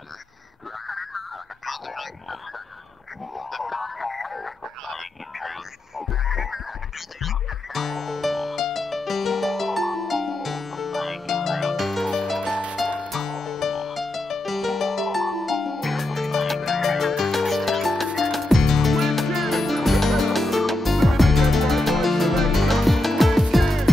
Oh, my God.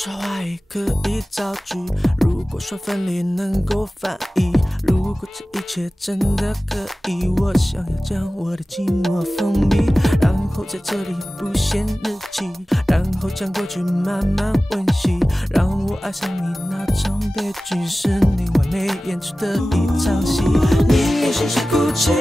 说话也可以造句，如果说分离能够翻译，如果这一切真的可以，我想要将我的寂寞封闭，然后在这里不写日记，然后将过去慢慢温习，让我爱上你那场悲剧，是你完美演出的一场戏。你用心事哭泣，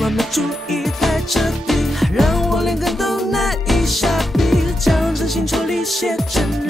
完美主义太彻底，让我连根都难以下笔，将真心抽离写成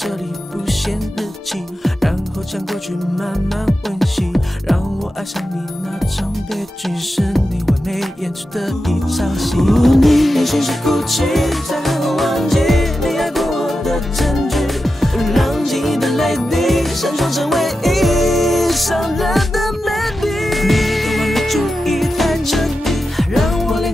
这里不写日记，然后将过去慢慢温习，让我爱上你那场悲剧，是你完美演出的一场戏。你内心是哭泣，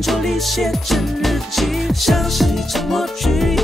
将真心抽离写成日记，像是一场默剧。你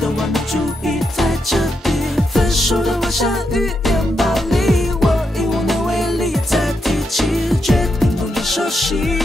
的完美主义太彻底，分手的我像语言暴力，我已无能为力再提起，决定动着手心。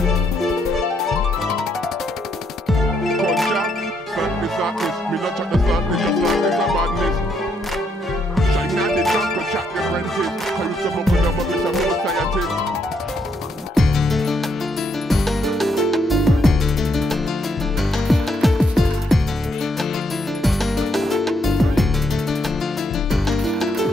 Gunshot, Me not check the sun, we just like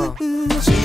Oh.